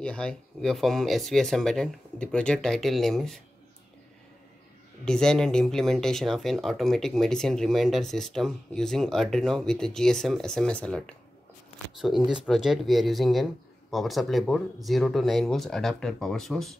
Yeah, hi. We are from SVS Embedded. The project title name is Design and Implementation of an Automatic Medicine Reminder System using Arduino with GSM SMS alert. So in this project, we are using an power supply board 0 to 9 volts adapter power source.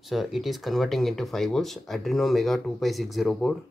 So it is converting into 5 volts Arduino Mega 2560 board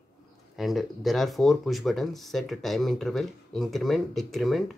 and there are four push buttons set time interval increment decrement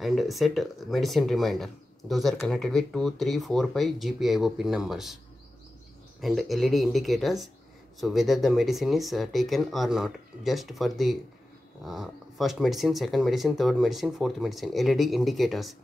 and set medicine reminder those are connected with 2 3 4 5 gpio pin numbers and led indicators. So whether the medicine is uh, taken or not just for the uh, first medicine second medicine third medicine fourth medicine led indicators.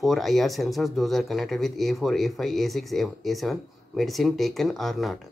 Four ir sensors those are connected with a4 a5 a6 A, a7 medicine taken or not.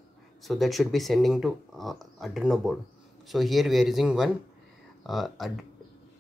So that should be sending to uh, arduino board. So here we are using one uh,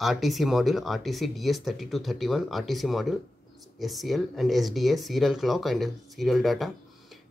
RTC module RTC DS3231 RTC module SCL and SDA serial clock and serial data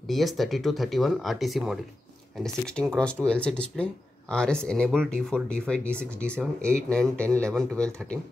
DS3231 RTC module and 16 cross 2 LCD display RS enable D4 D5 D6 D7 8 9 10 11 12 13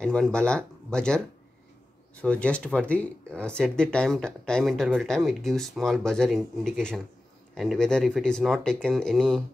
and one bala buzzer. So just for the uh, set the time time interval time it gives small buzzer in indication. And whether if it is not taken any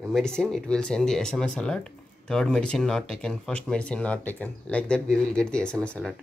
medicine it will send the sms alert. Third medicine not taken first medicine not taken. Like that we will get the sms alert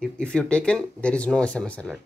if, if you taken there is no sms alert.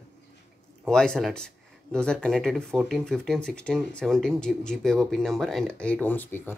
Voice alerts. Those are connected to 14 15 16 17 G gpio pin number and 8 ohm speaker.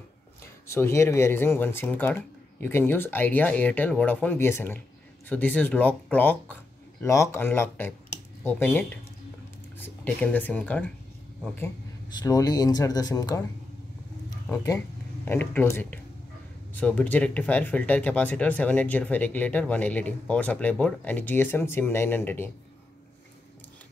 So here we are using one sim card. You can use idea airtel vodafone bsnl so this is lock clock lock unlock type. Open it. Taken the sim card. Okay. Slowly insert the sim card. Okay. And close it so bridge rectifier filter capacitor 7805 regulator one led power supply board and gsm sim 900a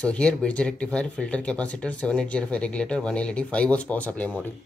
so here bridge rectifier filter capacitor 7805 regulator one led 5 volts power supply module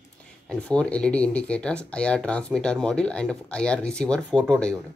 and four led indicators ir transmitter module and ir receiver photodiode.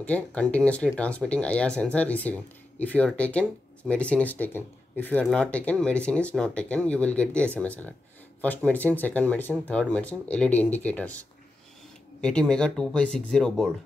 Okay? Continuously transmitting ir sensor receiving. If you are taken medicine is taken. If you are not taken medicine is not taken. You will get the sms alert. First medicine second medicine third medicine led indicators ATmega 2560 board.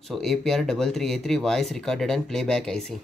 So apr 33a3 voice recorded and playback ic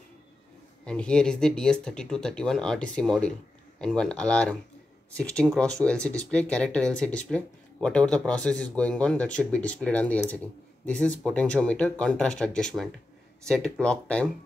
and here is the ds3231 rtc module and one alarm. 16 cross 2 lcd display character lcd display. Whatever the process is going on that should be displayed on the lcd this is potentiometer contrast adjustment. Set clock time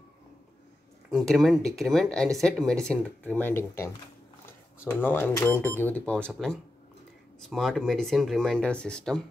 increment decrement and set medicine reminding time. So now i'm going to give the power supply. Smart medicine reminder system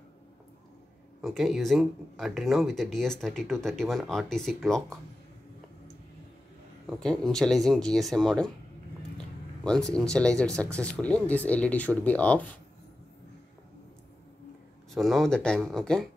okay using arduino with the ds3231 rtc clock. Okay initializing gsm modem. Once initialized successfully this led should be off. So now the time okay?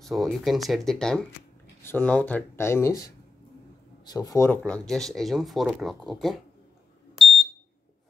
So you can set the time. So now that time is so 4 o'clock. Just assume 4 o'clock okay?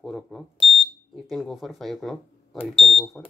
4 o'clock. You can go for 5 o'clock or you can go for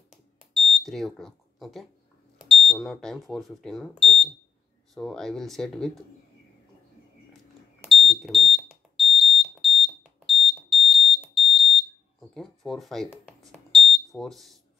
3 o'clock okay so now time 4.15 now okay. So i will set with decrement. Okay 4 5 4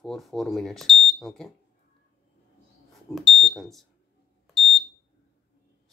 4 4 minutes. Okay. Seconds.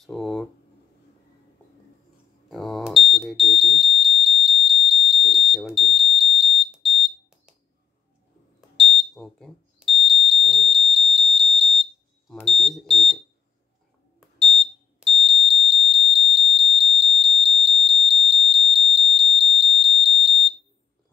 So uh, today date is 17 okay month is 8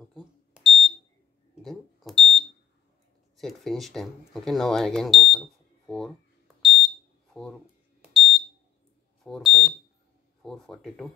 okay. Then okay. Set finish time. Okay now i again go for 4 4 4 5 442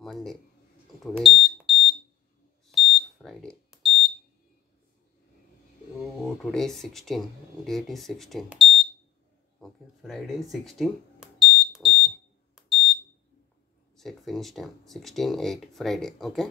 monday. Today is friday oh today is 16 date is 16 okay friday 16 okay. Set finish time 16 8 friday. Okay.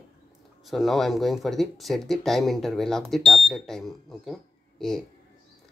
So now i'm going for the set the time interval of the tablet time. Okay. A.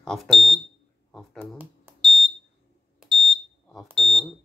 Afternoon. Afternoon. Afternoon.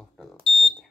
Afternoon. Okay.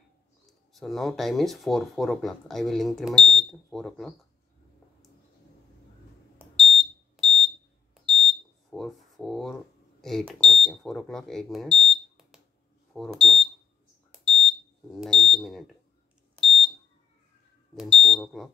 So now time is 4 4 o'clock. I will increment with 4 o'clock 4 4 8 okay 4 o'clock 8 minutes 4 o'clock ninth minute. Then 4 o'clock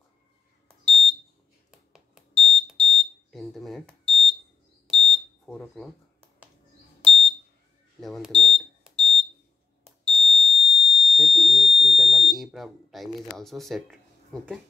10th minute. 4 o'clock 11th minute. Set e internal EEPROM time is also set. Okay.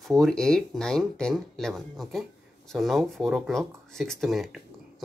4 8 9 10 11 okay so now 4 o'clock 6th minute.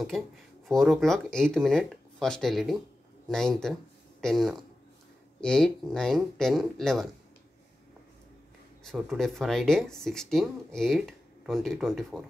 Okay? 4 o'clock 8th minute first led 9th 10 8 9 10 11 so today friday 16 8 2024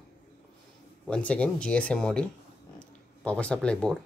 once again gsm module power supply board.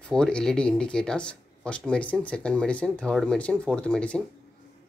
Four led indicators first medicine second medicine third medicine fourth medicine.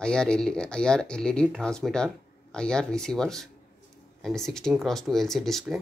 IR, LED, IR led transmitter ir receivers and 16 cross 2 lc display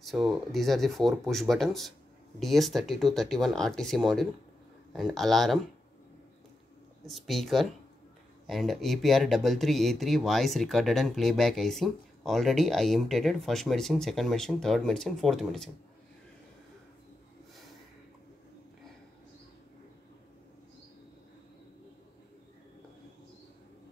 so these are the four push buttons ds3231 rtc module and alarm speaker and APR 33A3 voice recorded and playback IC. Already I imitated first medicine, second medicine, third medicine, fourth medicine.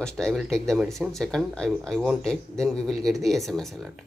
First I will take the medicine, second I, I won't take, then we will get the SMS alert.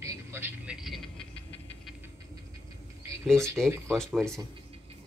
Take first medicine. Take Please first take first medicine.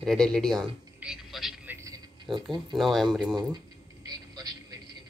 Red LED on. Take first medicine. Okay, now I am removing. Take first medicine.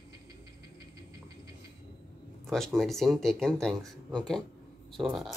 First medicine taken, thanks. Okay, so uh,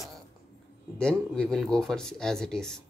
then we will go for as it is.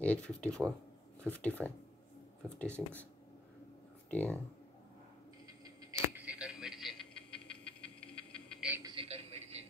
Eight fifty four, fifty five, fifty six, fifty. uh, Take second medicine. Take second medicine.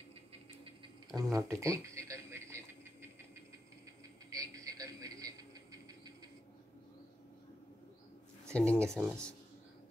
I'm not taking. Second medicine. Second medicine. sending SMS.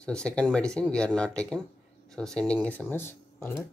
So second medicine we are not taken. So sending SMS. Alright.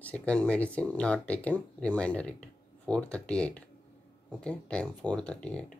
Second medicine not taken. Reminder it. 438. Okay. Time 438.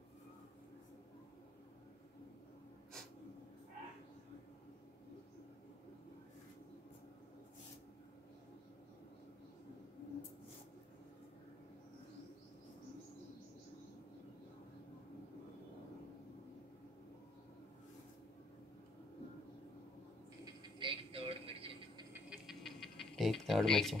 Take third medicine.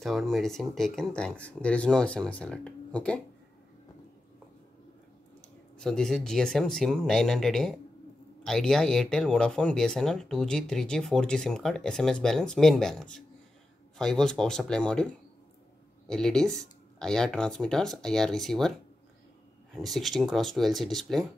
Third medicine taken. Thanks. There is no SMS alert. Okay. So this is GSM SIM 900A Idea, Airtel, Vodafone, BSNL, 2G, 3G, 4G SIM card, SMS balance, main balance. 5 volts power supply module, LEDs, IR transmitters, IR receiver, and 16 cross 2 LC display,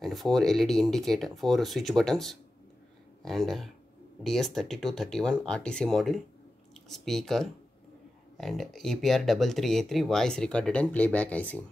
and 4 LED indicator, 4 switch buttons, and uh, DS3231 RTC module, speaker, and APR 33A3 voice recorded and playback IC.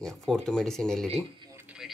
Yeah, fourth medicine LED,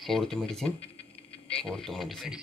Fourth medicine. fourth medicine,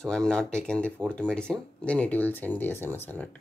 so i'm not taking the fourth medicine. Then it will send the sms alert.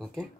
Okay?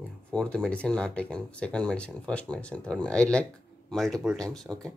Yeah fourth medicine not taken. Second medicine first medicine third medicine i like multiple times okay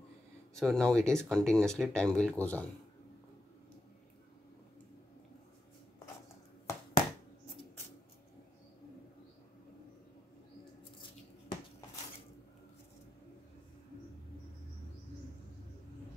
so now it is continuously time will goes on